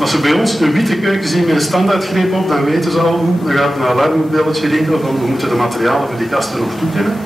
Als ze bij ons een witte keuken zien met een standaardgreep op, dan weten ze al, dan gaat een alarmbelletje rinkelen van we moeten de materialen voor die kasten nog toekennen.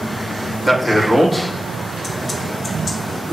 En rood.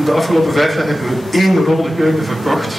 De afgelopen vijf jaar hebben we één rode keuken verkocht.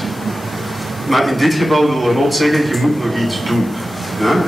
Maar in dit geval wil rood zeggen, je moet nog iets doen.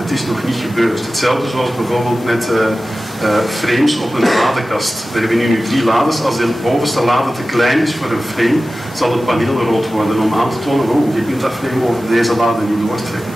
Het is nog niet gebeurd. Hetzelfde zoals bijvoorbeeld met uh, uh, frames op een ladekast. We hebben nu drie lades. Als de bovenste lade te klein is voor een frame, zal het paneel rood worden om aan te tonen, oh, je kunt dat frame over deze lade niet doortrekken.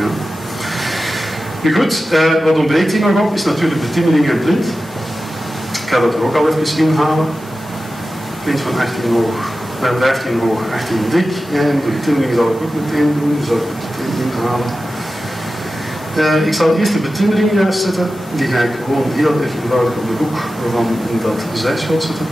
Ja. Goed, uh, wat ontbreekt hier nog op is natuurlijk de timmering en plint. Ik ga dat er ook al even inhalen. Plint van 18 hoog, 15 hoog, 18 dik. En de betimmering zal ik ook meteen doen, dus zal ik meteen inhalen. Uh, ik zal eerst de betimmering juist zetten. Die ga ik gewoon heel eenvoudig op de hoek van dat zijschot zetten.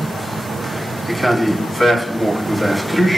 Ik ga die 5 omhoog en 5 terug.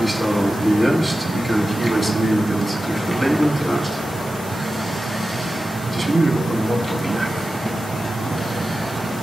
Die staat al niet juist. Die kan ik hier langs de nevenkant terug verleggen uiteraard. Op een laptopje.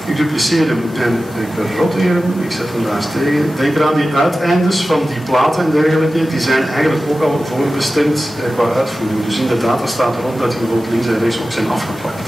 Ik dupliceer hem en ik roteer hem, ik zet hem daar tegen. Denk eraan, die uiteindes van die platen en dergelijke, die zijn eigenlijk ook al voorbestemd eh, qua uitvoering. Dus in de data staat erop dat die bijvoorbeeld links en rechts ook zijn afgeplakt.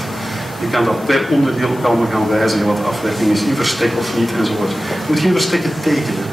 Je kan dat per onderdeel ook allemaal gaan wijzigen wat de afwerking is, in verstek of niet enzovoort. Je moet geen verstekken tekenen.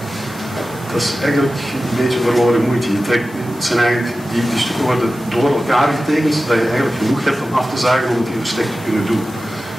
Dat is eigenlijk een beetje verloren moeite. Je trekt, het zijn eigenlijk, die, die stukken worden door elkaar getekend, zodat je eigenlijk genoeg hebt om af te zagen om het in verstek te kunnen doen.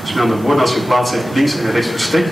Dus met andere woorden, als je plaats hebt links en rechts verstek,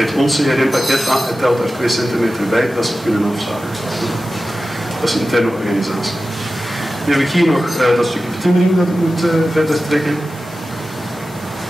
met ons CRM-pakket aan, het telt er 2 centimeter bij, dat ze kunnen afzagen. Dat is een interne organisatie. Nu heb ik hier nog uh, dat stukje betimmering dat ik moet uh, verder trekken.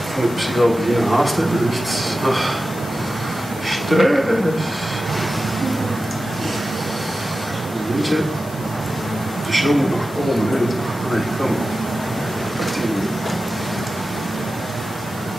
Ik moet misschien al beginnen haasten. Ach, stress. Weet de kom. 18 minuten.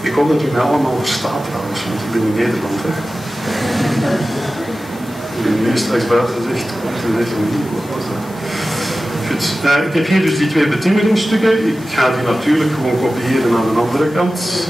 Ik hoop dat u mij allemaal verstaat trouwens, want ik ben in Nederland. Hè. Ik ben nu straks buiten gezegd, en zegt van wat was? Goed. Uh, ik heb hier dus die twee betimmeringsstukken. Ik ga die natuurlijk gewoon kopiëren aan de andere kant.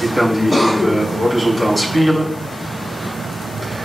Ik kan die uh, horizontaal spiegelen.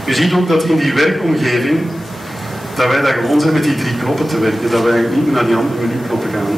Je ziet ook dat in die werkomgeving, dat wij daar gewoon zijn met die drie knoppen te werken, dat wij niet meer naar die andere menuknoppen gaan.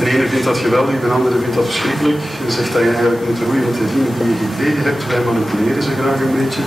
De ene vindt dat geweldig, de andere vindt dat verschrikkelijk. Je zegt dat je eigenlijk moet roeien met de vrienden die je gekregen hebt. Wij manipuleren ze graag een beetje.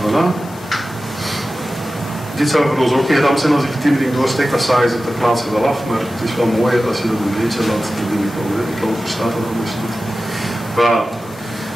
Voilà. dit zou voor ons ook geen ramp zijn als die betimmering doorsteekt, dat zagen ze ter plaatse wel af, maar het is wel mooier als je dat een beetje laat binnenkomen. Ik hoop verstaat dat anders niet. Voilà.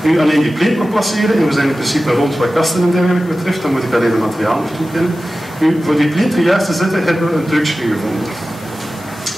Nu alleen die plint nog placeren, en we zijn in principe rond wat kasten en dergelijke betreft, dan moet ik alleen de materiaal nog toekennen. Nu, voor die plint de juiste zetten hebben we een trucje gevonden.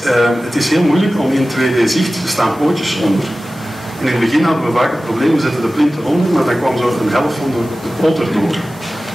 Uh, het is heel moeilijk om in 2D-zicht, er staan pootjes onder. In het begin hadden we vaak het probleem, we zetten de plint eronder, maar dan kwam zo een helft van de, de pot erdoor.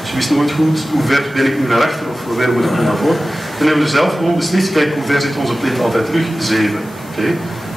Dus je wist nooit goed hoe ver ben ik nu naar achter of hoe ver moet ik nu naar voren. Dan hebben we zelf gewoon beslist, kijk hoe ver zit onze plint altijd terug? 7. Oké.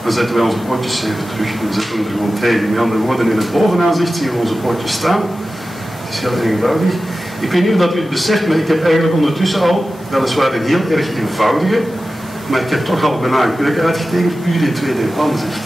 Dan zetten wij onze potjes 7 terug en zetten we er gewoon tegen. Met andere woorden, in het bovenaanzicht zien we onze potjes staan. Het is heel eenvoudig. Ik weet niet of dat u het beseft, maar ik heb eigenlijk ondertussen al, weliswaar een heel erg eenvoudige, maar ik heb toch al bijna een keuken uitgetekend, puur in 2D-planzicht.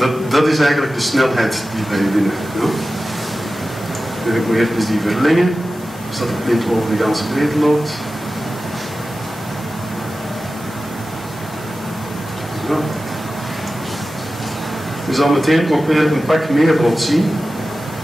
Dat, dat, is eigenlijk de snelheid die wij winnen. Ja? Ik moet even die verlengen, zodat het niet over de ganse breedte loopt. Je zal meteen ook weer een pak meer blot zien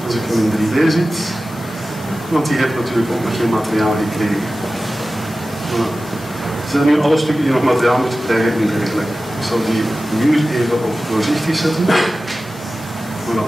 als ik hem in 3D zit, want die heeft natuurlijk ook nog geen materiaal gekregen. Ja. Zijn nu alle stukken die nog materiaal moeten krijgen en dergelijke. Ik zal die muur even op doorzichtig zetten. Voilà.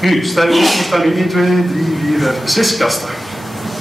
Nu, stel je er staan nu 1, 2, 3, 4, 5, 6 kasten.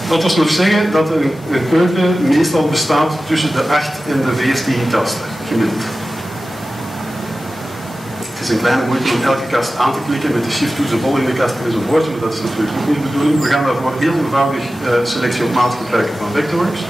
Dat was nog zeggen dat een, een keuken meestal bestaat tussen de 8 en de 14 kasten, gemiddeld. Is een kleine moeite om elke kast aan te klikken met de shift-toets en vol in de kast enzovoort, maar dat is natuurlijk ook niet de bedoeling. We gaan daarvoor heel eenvoudig uh, selectie op maat gebruiken van Vectorworks.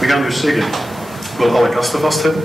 We gaan dus zeggen, ik wil alle kasten vast hebben.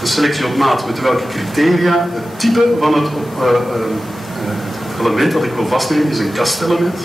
Een selectie op maat met welke criteria, het type van het uh, uh, element dat ik wil vastnemen is een kastelement.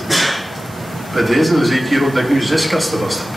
Bij deze zie ik hier ook dat ik nu zes kasten vast heb.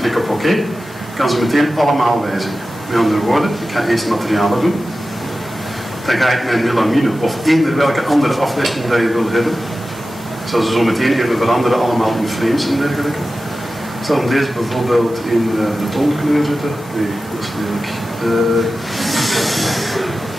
Klik op oké, OK, kan ze meteen allemaal wijzigen. Met andere woorden, ik ga eerst materialen doen. Dan ga ik mijn melamine of eender welke andere afwerking dat je wil hebben. Ik zal ze zo meteen even veranderen, allemaal in frames en dergelijke. Ik zal deze bijvoorbeeld in uh, de tonkleur zetten. Nee, dat is lelijk. Uh,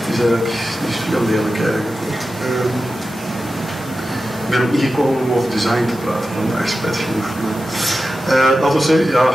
het is eigenlijk het is veel lelijk eigenlijk. Uh, ik ben ook niet gekomen om over design te praten vandaag, spijt genoeg. Uh, laten we zeggen, ja,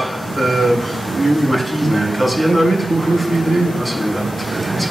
u, mag kiezen eigenlijk. Als je dat weet, goed genoeg voor iedereen. Als je dat weet,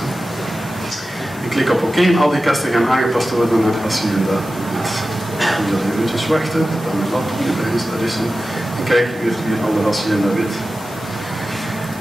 Ik klik op oké OK, en al die kasten gaan aangepast worden naar Hacienda. Ik moet dat eventjes wachten, dat mijn lab hierbij is, dat is en kijk, u heeft hier al de wit.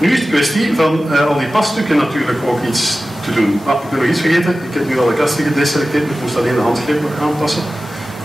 Nu is het kwestie van uh, al die passtukken natuurlijk ook iets te doen. Ah, ik ben nog iets vergeten. Ik heb nu al de kasten gedeselecteerd, maar ik moest alleen de handgreep nog aanpassen.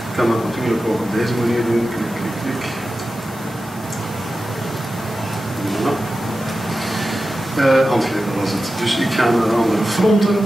Ik kan dat natuurlijk ook op deze manier doen. Klik, klik, klik. Uh, handgrepen was het. Dus ik ga naar de andere fronten.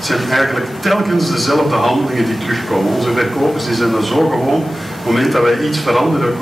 Het zijn eigenlijk telkens dezelfde handelingen die terugkomen. Onze verkopers die zijn er zo gewoon op het moment dat wij iets veranderen,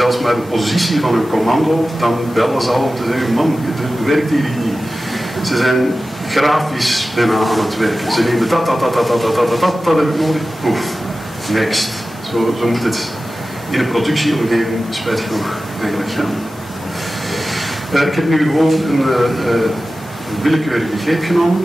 zelfs maar de positie van een commando, dan bellen ze al om te zeggen, man, het werkt hier niet. Ze zijn grafisch bijna aan het werken. Ze nemen dat, dat, dat, dat, dat, dat, dat, dat, dat heb ik nodig. Poef, next. Zo, zo moet het in een productieomgeving, spijt genoeg, eigenlijk gaan. Uh, ik heb nu gewoon een, uh, uh, een willekeurige greep genomen.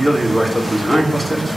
Heel even wachten dat het aangepast heeft.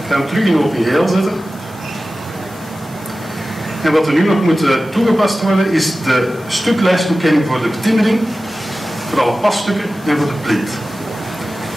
Ik ga hem terug in open geheel zetten. En wat er nu nog moet toegepast worden is de stuklijsttoekenning voor de betimmering, voor alle passtukken en voor de plint.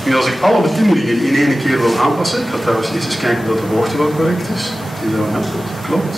Nu als ik alle betimmeringen in één keer wil aanpassen, ik ga trouwens eerst eens kijken dat de hoogte wel correct is. Die dat klopt.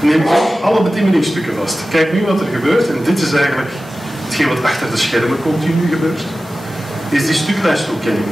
Neem alle betimmeringsstukken vast. Kijk nu wat er gebeurt, en dit is eigenlijk hetgeen wat achter de schermen continu gebeurt, is die stuklijsttoekenning.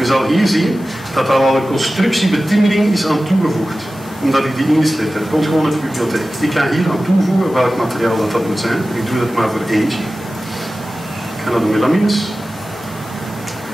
U zal hier zien dat er al een constructiebetimmering is aan toegevoegd omdat ik die ingesleept heb. Komt gewoon uit de bibliotheek. Ik ga hier aan toevoegen welk materiaal dat, dat moet zijn. Ik doe dat maar voor eentje. Ik ga naar de melamines.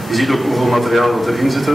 Je ziet ook hoeveel materiaal dat erin zit.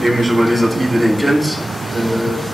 Neem nu zomaar eens dat iedereen kent. Uh,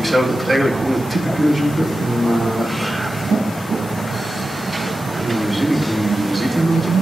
ik zou het eigenlijk gewoon een type kunnen zoeken, maar... Hoe ziet iemand hem?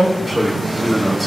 Oh, sorry, inderdaad.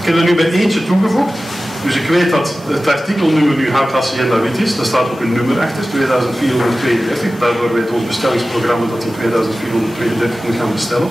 Ik heb er nu bij eentje toegevoegd. Dus ik weet dat het artikelnummer nu houdt Hacienda wit is. Daar staat ook een nummer achter, 2432. Daardoor weet ons bestellingsprogramma dat hij 2432 moet gaan bestellen.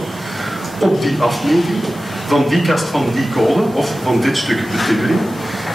op die afmeting, van die kast van die code of van dit stuk betimmering.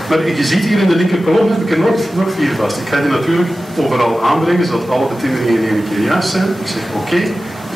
Maar je ziet hier in de linker kolom heb ik er nog, vier vast. Ik ga die natuurlijk overal aanbrengen, zodat alle betimmeringen in één keer juist zijn. Ik zeg oké,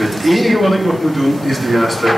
het enige wat ik nog moet doen, is de juiste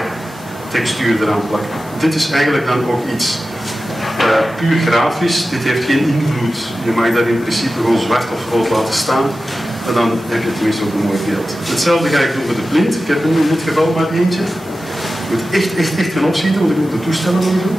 textuur eraan plakken. Dit is eigenlijk dan ook iets uh, puur grafisch. Dit heeft geen invloed. Je mag daar in principe gewoon zwart of rood laten staan. En dan heb je tenminste ook een mooi beeld. Hetzelfde ga ik doen met de blind. Ik heb nu in dit geval maar eentje. Je moet echt, echt, echt gaan opschieten, want ik moet de toestellen nog doen.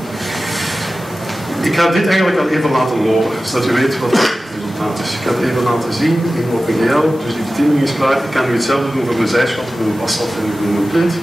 Ik ga dit eigenlijk al even laten lopen, zodat je weet wat het resultaat is. Ik ga het even laten zien in OpenGL, dus die bedienung is klaar. Ik kan nu hetzelfde doen voor mijn zijschot, voor mijn passchot en voor mijn blind.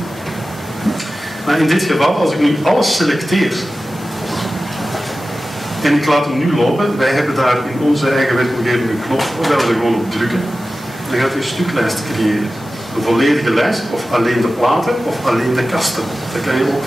Maar in dit geval, als ik nu alles selecteer en ik laat hem nu lopen, wij hebben daar in onze eigen werkomgeving een knop waar we er gewoon op drukken. Dan gaat hij een stuklijst creëren. Een volledige lijst, of alleen de platen, of alleen de kasten. Dat kan je ook.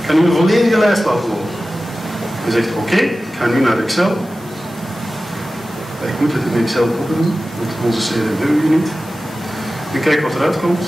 Ik ga nu een volledige lijst laten lopen. Je zegt oké, ik ga nu naar Excel. Ik moet het in Excel ook doen, want onze CRM hebben we niet. En kijk wat eruit komt.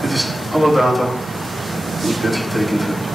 Dit is alle data die ik net getekend heb.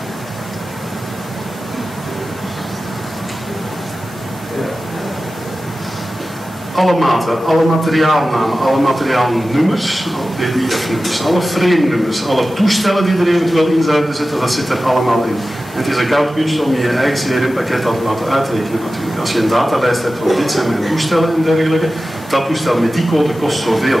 alle maten, alle materiaalnamen, alle materiaalnummers, alle PDF-nummers, alle frame-nummers, alle toestellen die er eventueel in zouden zitten, dat zit er allemaal in. Het is een koud kunst om je eigen CRM-pakket te laten uitrekenen natuurlijk. Als je een datalijst hebt van dit zijn mijn toestellen en dergelijke, dat toestel met die code kost zoveel,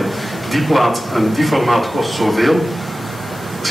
die plaat en die formaat kost zoveel,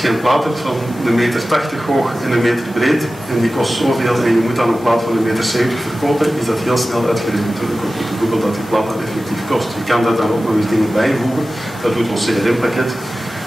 een plaat hebt van een meter 80 hoog en een meter breed en die kost zoveel en je moet dan een plaat van een meter 70 verkopen, is dat heel snel uitgerekend ook met Google dat die plaat dan effectief kost. Je kan daar dan ook nog eens dingen bijvoegen. Dat doet ons CRM-pakket,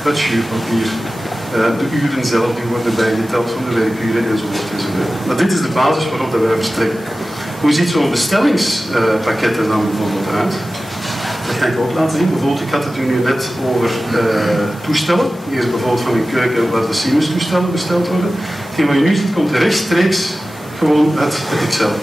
het schuurpapier, uh, de uren zelf die worden bijgeteld van de werkuren enzovoort enzovoort. Maar dit is de basis waarop dat wij verstrekken. Hoe ziet zo'n bestellingspakket er dan bijvoorbeeld uit? Dat ga ik ook laten zien. Bijvoorbeeld, ik had het nu net over uh, toestellen. Hier is bijvoorbeeld van een keuken waar de Siemens toestellen besteld worden. Hetgeen wat je nu ziet komt rechtstreeks gewoon uit het Excel.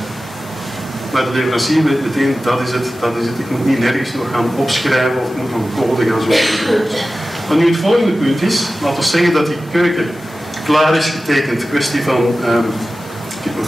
Maar de leverancier weet meteen, dat is het, dat is het. Ik moet niet nergens nog gaan opschrijven of ik moet nog code gaan zoeken. Maar nu het volgende punt is, laten we zeggen dat die keuken klaar is getekend. Kwestie van, um, ik heb nog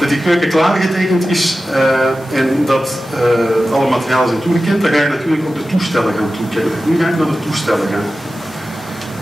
dat die keuken klaargetekend is uh, en dat uh, alle materialen zijn toegekend, dan ga je natuurlijk ook de toestellen gaan toekennen. Nu ga ik naar de toestellen gaan.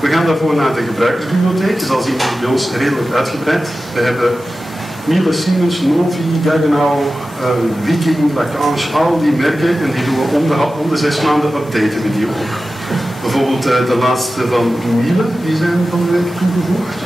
We gaan daarvoor naar de gebruikersbibliotheek. Je zal zien dat bij ons redelijk uitgebreid. We hebben Miele, Siemens, Novi, Gaggenau, uh, Viking, Lacanche, al die merken en die doen we om de, zes maanden updaten we die ook. Bijvoorbeeld de laatste van Miele, die zijn van de week toegevoegd.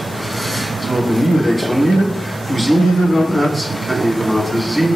Zo de nieuwe reeks van Miele. Hoe zien die er dan uit? Ik ga even laten zien.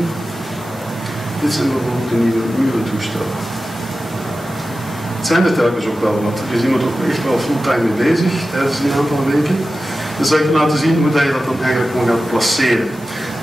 Dit zijn bijvoorbeeld de nieuwe murentoestellen. Het zijn er telkens ook wel wat. Er is iemand ook echt wel fulltime mee bezig tijdens een aantal weken. Dan zal ik je laten zien hoe je dat dan eigenlijk gewoon gaat placeren.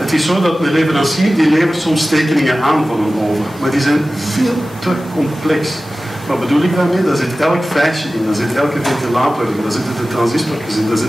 Het is zo dat een leverancier die levert soms tekeningen aan van een oven, maar die zijn veel te complex. Wat bedoel ik daarmee? Daar zit elk feitje in, daar zit elke ventilator in, daar zitten de transistorjes in, daar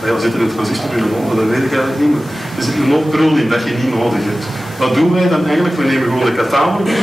zit ja, er zit een transistor in de dat weet ik eigenlijk niet, maar er zit een opbrul in dat je niet nodig hebt. Wat doen wij dan eigenlijk? We nemen gewoon de catalogus,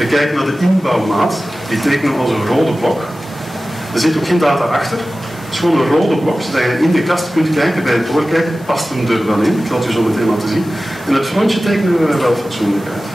we kijken naar de inbouwmaat, die tekenen als een rode blok. Er zit ook geen data achter. Het is gewoon een rode blok, zodat je in de kast kunt kijken, bij het doorkijken past hem er wel in. Ik het u zo meteen laten zien. En het frontje tekenen we wel fatsoenlijk uit.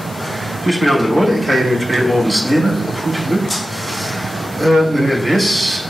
Dus met andere woorden, ik ga hier nu twee ovens nemen, op goed geluk. Uh, een RDS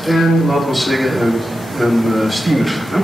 en laten we zeggen een, een uh, steamer. Hè?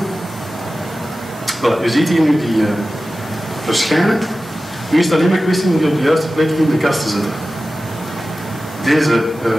Voilà, u ziet hier nu die uh, verschijnen. Nu is het alleen maar kwestie om die op de juiste plek in de kast te zetten. Deze, uh,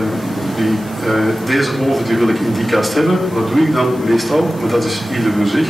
die, uh, deze oven die wil ik in die kast hebben. Wat doe ik dan meestal? Maar dat is ieder voor zich.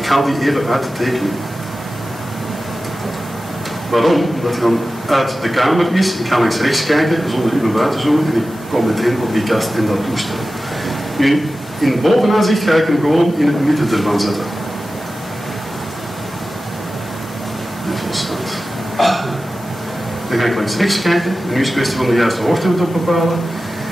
Ik haal die even uit de tekening. Waarom? Omdat hij dan uit de kamer is. Ik ga langs rechts kijken zonder in naar buiten zoomen en ik kom meteen op die kast en dat toestel. Nu, in bovenaanzicht ga ik hem gewoon in het midden ervan zetten. Dan ga ik langs rechts kijken. En nu is het kwestie van de juiste hoogte op bepalen.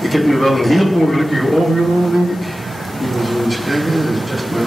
Ik heb nu wel een heel ongelukkige oven gewonnen, denk ik. Eens kijken. Just my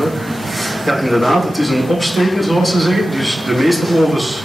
Ja, inderdaad. Het is een opsteker, zoals ze zeggen. Dus de meeste ovens.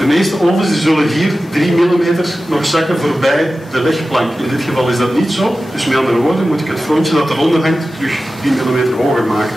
De meeste ovens die zullen hier 3 mm nog zakken voorbij de legplank. In dit geval is dat niet zo. Dus met andere woorden moet ik het frontje dat eronder hangt terug 3 mm hoger maken.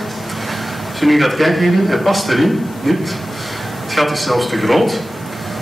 Als je nu gaat kijken hierin, hij past erin, Het gat is zelfs te groot.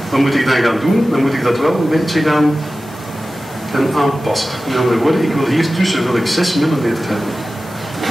Wat moet ik dan gaan doen? Dan moet ik dat wel een beetje gaan, gaan aanpassen. Met andere woorden, ik wil hier tussen wil ik 6 mm hebben.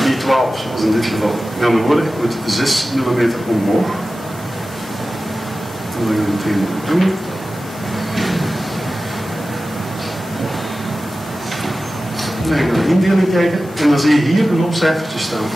Niet 12, zoals in dit geval. Met andere woorden, ik moet 6 mm omhoog. Dat gaan we meteen doen. Dan ga ik naar de indeling kijken en dan zie je hier een hoop cijfertjes staan.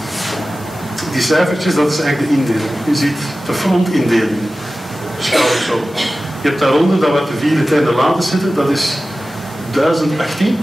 Die cijfertjes, dat is eigenlijk de indeling. Je ziet de frontindeling. Schouw zo. Je hebt daaronder, dat wat de vierde derde laten zitten, dat is 1018.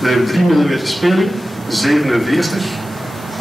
Dan heb je 3 mm speling, 47,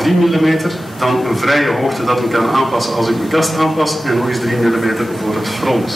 3 mm, dan een vrije hoogte dat ik kan aanpassen als ik mijn kast aanpas en nog eens 3 mm voor het front.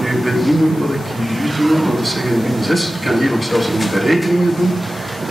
Nu, ik weet niet wat ik nu doe, want dat zeggen min 6. Ik kan hier ook zelfs een berekeningen doen.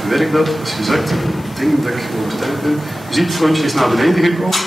Werkt dat? Als gezegd, ik denk dat ik over tijd ben. Je ziet, het frontje is naar beneden gekomen.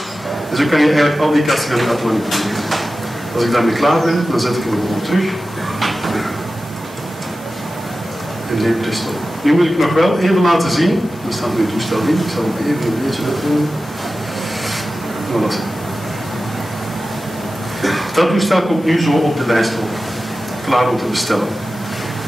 En zo kan je eigenlijk al die kasten gaan manipuleren. Als ik daarmee klaar ben, dan zet ik hem gewoon terug. En leep presto. Nu moet ik nog wel even laten zien, er staat nu toestel in, ik zal het even een beetje uitrollen. Voilà. Dat toestel komt nu zo op de lijst op, klaar om te bestellen.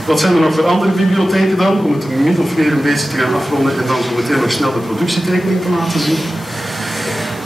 Wat zijn er nog voor andere bibliotheken dan? Om het min of een beetje te gaan afronden en dan zo meteen nog snel de productietekening te laten zien.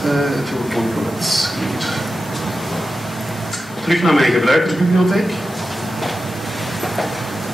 Uh, het Terug naar mijn gebruikersbibliotheek.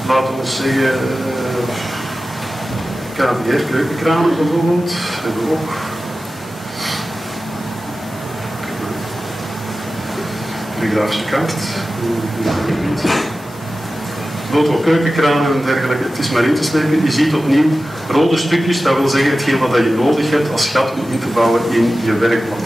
Laten we zeggen, uh, KVR keukenkranen bijvoorbeeld, hebben we ook. De grafische kaart. Loodwol keukenkranen en dergelijke, het is maar in te slepen. Je ziet opnieuw rode stukjes, dat wil zeggen hetgeen wat je nodig hebt als gat om in te bouwen in je werkblad.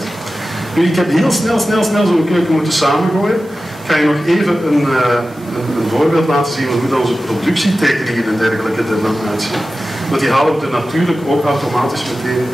Nu, ik heb heel snel, snel, snel zo'n keuken moeten samengooien. Ik ga je nog even een, uh, een, voorbeeld laten zien van hoe dan onze productietekeningen en dergelijke er dan uitzien. Want die halen we er natuurlijk ook automatisch meteen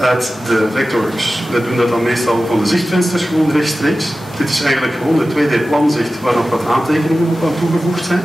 uit de Vectorworks. We doen dat dan meestal van de zichtvensters gewoon rechtstreeks. Dit is eigenlijk gewoon het 2D-planzicht waar nog wat aantekeningen op aan toegevoegd zijn.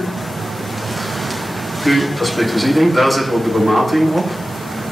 Nu, dat spreekt voor zich, daar zetten we ook de bemating op.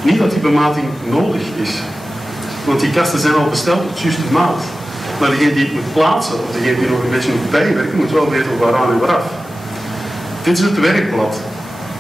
Niet dat die bemating nodig is, want die kasten zijn al besteld op juiste maat. Maar degene die het moet plaatsen, of degene die nog een beetje moet bijwerken, moet wel weten waaraan en waaraf. Dit is het werkblad.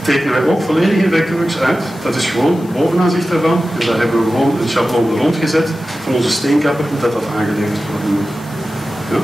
Tekenen wij ook volledig in Vectorworks uit. Dat is gewoon bovenaanzicht daarvan. En daar hebben we gewoon een schabloon er rond gezet van onze steenkapper, dat dat aangeleverd worden moet. Ja.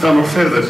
Dan nog verder.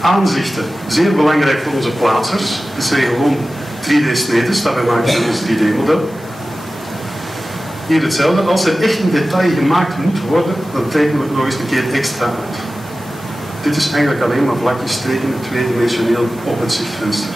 Aanzichten. Zeer belangrijk voor onze plaatsers. Het zijn gewoon 3D-snedes dat wij maken in ons 3D-model. Hier hetzelfde. Als er echt een detail gemaakt moet worden, dan tekenen we het nog eens een keer extra uit. Dit is eigenlijk alleen maar vlakjes tekenen, tweedimensioneel op het zichtvenster.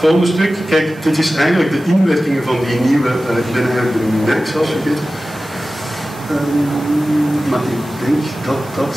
Volgende stuk, kijk, dit is eigenlijk de inwerkingen van die nieuwe, uh, ik ben eigenlijk de merk zelfs vergeten. Um, maar ik denk dat dat.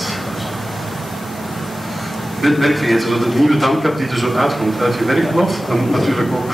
Merk vergeten, dat het nieuwe damkap die er zo uitkomt uit je werkblad, dan natuurlijk ook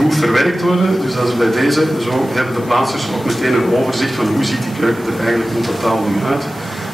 goed verwerkt worden. Dus dat is bij deze, zo hebben de plaatsers ook meteen een overzicht van hoe ziet die keuken er eigenlijk in totaal nu uit.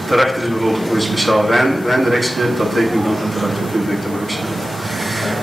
Daarachter is bijvoorbeeld ook een speciaal wijn, wijnrekstje, dat tekenen we dan uiteraard ook in de workshop.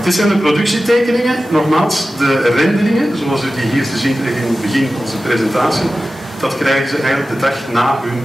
Dit zijn de productietekeningen, nogmaals, de renderingen, zoals u die hier te zien krijgen in het begin van de presentatie, dat krijgen ze eigenlijk de dag na hun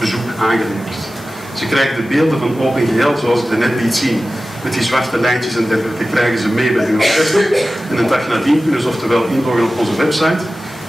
bezoek aangeleverd. Ze krijgen de beelden van OpenGL, zoals ik net liet zien, met die zwarte lijntjes en dergelijke krijgen ze mee bij hun orkest. En een dag nadien kunnen ze oftewel inloggen op onze website,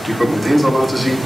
die ik ook meteen zal laten zien.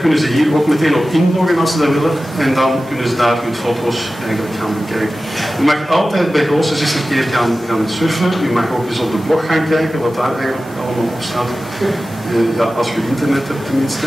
Kunnen ze hier ook meteen op inloggen als ze dat willen. En dan kunnen ze daar hun foto's eigenlijk gaan bekijken. U mag altijd bij Goossens eens een keer gaan, gaan surfen. U mag ook eens op de blog gaan kijken wat daar eigenlijk allemaal op staat. Uh, ja, als je internet hebt tenminste.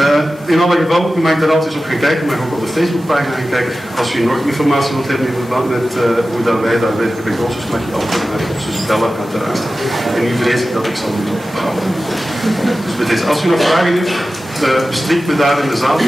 Uh, in alle gevallen, u mag daar altijd eens op gaan kijken. U mag ook op de Facebookpagina gaan kijken. Als u nog informatie wilt hebben in verband met hoe dat wij daar werken bij Goossens, mag je altijd naar Goossens bellen uiteraard. En nu vrees ik dat ik zal moeten ophouden. Dus met deze, als u nog vragen heeft, strikt me daar in de zaal.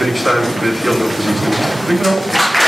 En ik sta met heel veel plezier. Dank u wel.